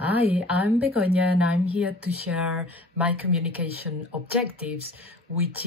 Hi, I'm Begoña and I'm here to share my communication objectives, which,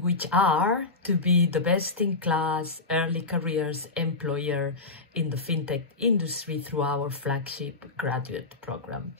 which are to be the best in class early careers employer in the fintech industry through our flagship graduate program,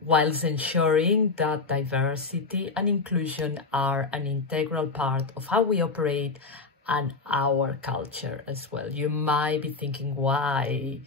whilst ensuring that diversity and inclusion are an integral part of how we operate and our culture as well. You might be thinking, why?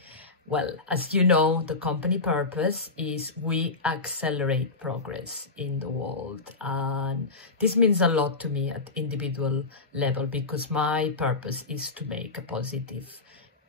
Well, as you know, the company purpose is we accelerate progress in the world. And this means a lot to me at individual level because my purpose is to make a positive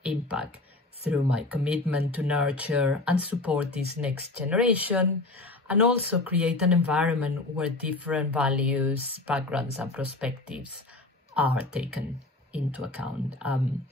impact through my commitment to nurture and support this next generation and also create an environment where different values, backgrounds and perspectives are taken into account. Um,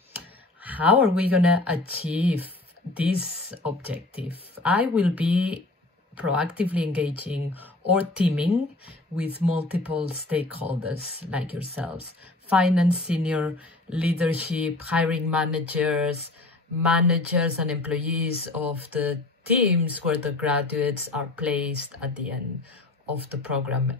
how are we going to achieve this objective? I will be proactively engaging or teaming with multiple stakeholders like yourselves, finance, senior leadership, hiring managers, managers and employees of the teams where the graduates are placed at the end of the program,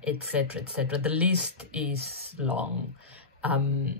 etc., etc. The list is long. Um,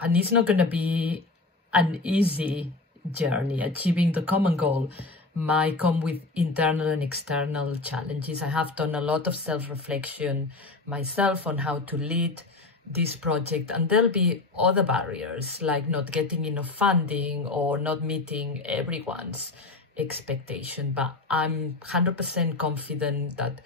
and it's not going to be an easy journey. Achieving the common goal might come with internal and external challenges. I have done a lot of self-reflection myself on how to lead this project and there'll be other barriers like not getting enough funding or not meeting everyone's expectation but i'm 100% confident that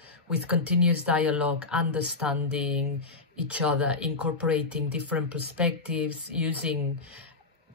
with continuous dialogue understanding each other incorporating different perspectives using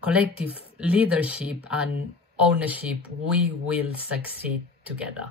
collective leadership and ownership we will succeed together